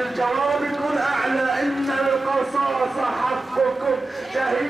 الجواب يكون أعلى. إن القصاص حقكم شهيد.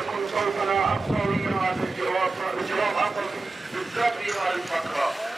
يكون صوتنا أقصر من هذا الجواب فالجواب أقل للدفع الفقرة.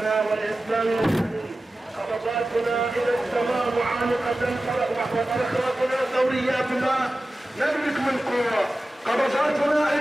لنا والإسلام والحديث إلى السماء معانقة وأخلاقنا ثورياتنا نملك من قوة. قبضاتنا